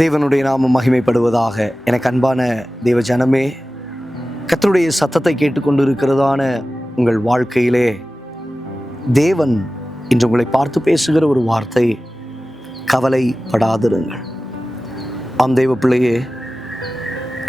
தேவனுடைய நாமம் மகிமைப்படுவதாக. எனக்கு அன்பான தேவ ஜனமே கத்தருடைய சத்தத்தை கேட்டுக்கொண்டு இருக்கிறதான உங்கள் வாழ்க்கையிலே தேவன் இன்று உங்களை பார்த்து பேசுகிற ஒரு வார்த்தை கவலைப்படாதிருங்கள். ஆம் தேவ பிள்ளையே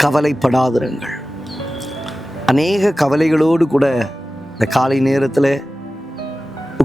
கவலைப்படாதிருங்கள். அநேக கவலைகளோடு கூட இந்த காலை நேரத்தில்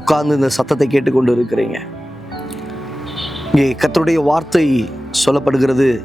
உட்கார்ந்து இந்த சத்தத்தை கேட்டுக்கொண்டு இருக்கிறீங்க இங்கே கத்தருடைய வார்த்தை சொல்லப்படுகிறது.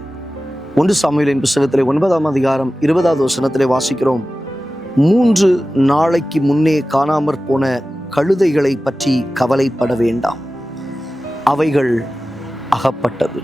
ஒன்று சாமியலின் புஸ்தகத்திலே ஒன்பதாம் அதிகாரம் இருபதாவது வசனத்தில் வாசிக்கிறோம். மூன்று நாளைக்கு முன்னே காணாமற் போன கழுதைகளை பற்றி கவலைப்பட வேண்டாம். அவைகள் அகப்பட்டது.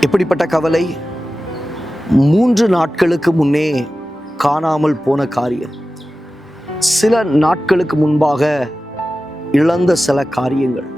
எப்படிப்பட்ட கவலை? மூன்று நாட்களுக்கு முன்னே காணாமல் போன காரியம். சில நாட்களுக்கு முன்பாக இழந்த சில காரியங்கள்.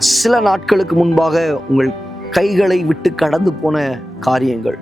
சில நாட்களுக்கு முன்பாக உங்கள் கைகளை விட்டு கடந்து போன காரியங்கள்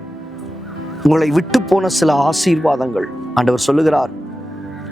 உங்களை விட்டு போன சில ஆசீர்வாதங்கள். ஆண்டவர் சொல்லுகிறார்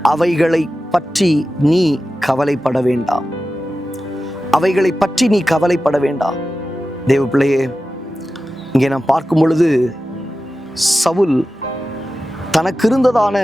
அவைகளை பற்றி நீ கவலைப்பட வேண்டாம். அவைகளை பற்றி நீ கவலைப்பட வேண்டாம். தேவ பிள்ளையே இங்கே நான் பார்க்கும் பொழுது சவுல் தனக்கு இருந்ததான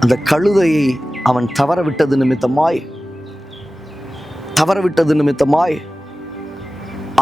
அந்த கழுதையை அவன் தவற விட்டது நிமித்தமாய் தவறவிட்டது நிமித்தமாய்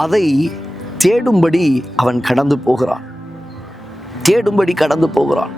அதை தேடும்படி அவன் கடந்து போகிறான். தேடும்படி கடந்து போகிறான்.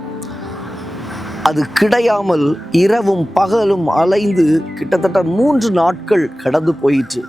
அது கிடையாமல் இரவும் பகலும் அலைந்து கிட்டத்தட்ட மூன்று நாட்கள் கடந்து போயிற்று.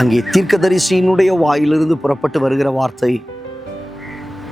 அங்கே தீர்க்கதரிசியினுடைய வாயிலிருந்து புறப்பட்டு வருகிற வார்த்தை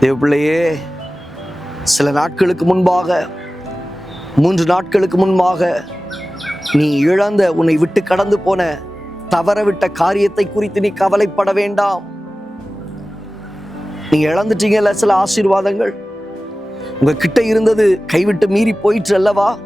தேவப்பிள்ளையே சில நாட்களுக்கு முன்பாக மூன்று நாட்களுக்கு முன்பாக நீ இழந்த உன்னை விட்டு கடந்து போன தவறவிட்ட காரியத்தை குறித்து நீ கவலைப்பட வேண்டாம். நீ இழந்துட்டீங்கல்ல சில ஆசீர்வாதங்கள். உங்க கிட்ட இருந்தது கைவிட்டு மீறி போயிற்று அல்லவா?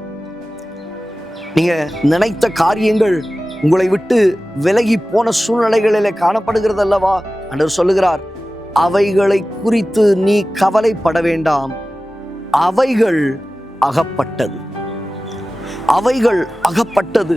நீங்க நினைத்த காரியங்கள் உங்களை விட்டு விலகி போன சூழ்நிலைகளிலே காணப்படுகிறது அல்லவா? அன்று சொல்லுகிறார் அவைகளை குறித்து நீ கவலைப்பட வேண்டாம். அவைகள் அகப்பட்டது. அவைகள் அகப்பட்டது.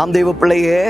ஆம் தெய்வ பிள்ளையே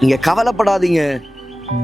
நீங்கள் கவலைப்படாதீங்க.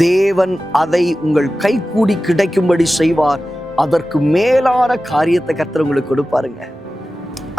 தேவன் அதை உங்கள் கைகூடி கிடைக்கும்படி செய்வார். அதற்கு மேலான காரியத்தை கர்த்தர் உங்களுக்கு கொடுப்பாருங்க.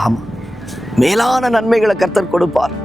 ஆமாம் மேலான நன்மைகளை கர்த்தர் கொடுப்பார்.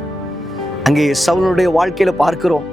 அங்கே சவுனுடைய வாழ்க்கையில் பார்க்கிறோம்.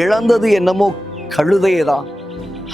இழந்தது என்னமோ கழுதையை தான்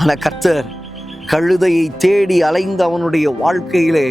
ஆனால் கர்த்தர் கழுதையை தேடி அலைந்த அவனுடைய வாழ்க்கையிலே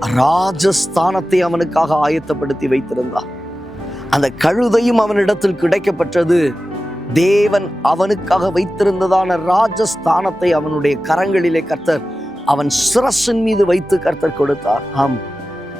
ராஜஸ்தானத்தை அவனுக்காக ஆயத்தப்படுத்தி வைத்திருந்தான். அந்த கழுதையும் அவனிடத்தில் கிடைக்கப்பட்டது தேவன் அவனுக்காக வைத்திருந்ததான ராஜஸ்தானத்தை அவனுடைய கரங்களிலே கர்த்தர் அவன் சிரசின் மீது வைத்து கர்த்தர் கொடுத்தார். ஆம்.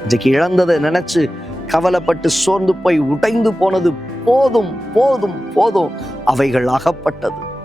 இன்றைக்கு இழந்ததை நினைச்சு கவலைப்பட்டு சோர்ந்து போய் உடைந்து போனது போதும் போதும் போதும். அவைகள் அகப்பட்டது.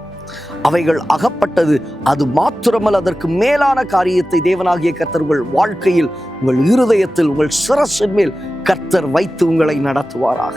அவைகள் அகப்பட்டது. அது மாத்திரமல்ல அதற்கு மேலான காரியத்தை தேவனாகிய கர்த்தர் உங்கள் வாழ்க்கையில் உங்கள் இருதயத்தில் உங்கள் சிரசின் மேல் கர்த்தர் வைத்து உங்களை நடத்துவாராக.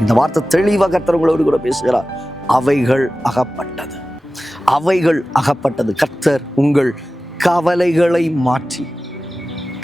இந்த வார்த்தை தெளிவாக கர்த்தர் உங்களோடு கூட பேசுகிறார். அவைகள் அகப்பட்டது. அவைகள் அகப்பட்டது. கர்த்தர் உங்கள் கவலைகளை மாற்றி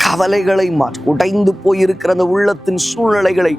கவலைகளை மாற்றி உடைந்து போயிருக்கிற அந்த உள்ளத்தின் சூழ்நிலைகளை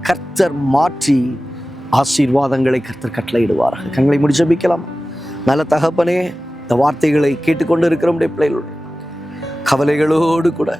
கர்த்தர் மாற்றி ஆசீர்வாதங்களை கர்த்தர் கட்டளையிடுவார்கள் கண்களை முடிச்சு ஜெபிக்கலாம். நல்ல தகப்பனே இந்த வார்த்தைகளை கேட்டுக்கொண்டு இருக்கிற நம்முடைய பிள்ளைகளுடைய கவலைகளோடு கூட.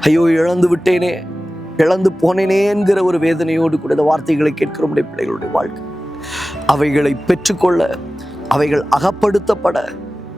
ஐயோ இழந்து விட்டேனே இழந்து போனேனே என்கிற ஒரு வேதனையோடு கூட இந்த வார்த்தைகளை கேட்கிற பிள்ளைகளுடைய வாழ்க்கை. அவைகளை பெற்றுக்கொள்ள அவைகள் அகப்படுத்தப்பட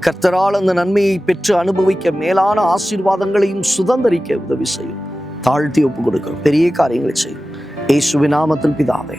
கர்த்தரால் அந்த நன்மையை பெற்று அனுபவிக்க மேலான ஆசீர்வாதங்களையும் சுதந்திரிக்க உதவி செய்யும். தாழ்த்தி ஒப்பு கொடுக்கிறோம். பெரிய காரியங்களை செய்யும். இயேசுவின் நாமத்தில் பிதாவே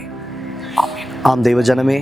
ஆம் தெய்வ ஜனமே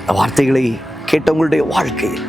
இந்த வார்த்தைகளை கேட்டவங்களுடைய வாழ்க்கையில்.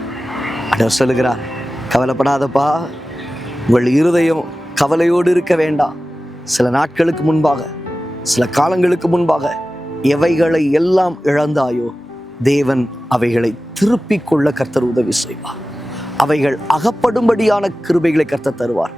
அடர் சொல்லுகிறார் கவலைப்படாதப்பா உங்கள் இருதயம் கவலையோடு இருக்க வேண்டாம். சில நாட்களுக்கு முன்பாக சில காலங்களுக்கு முன்பாக எவைகளை எல்லாம் இழந்தாயோ தேவன் அவைகளை திருப்பிக் கொள்ள கர்த்தர் உதவி செய்வார். அவைகள் அகப்படும்படியான கிருபைகளை கர்த்தர் தருவார்.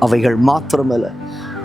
அவைகள் மாத்திரமல்ல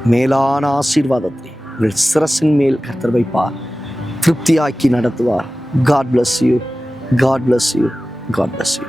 மேலான ஆசீர்வாதத்தை உங்கள் சிரசின் மேல் கர்த்தர் வைப்பார். திருப்தியாக்கி நடத்துவார் God bless you God bless you God bless you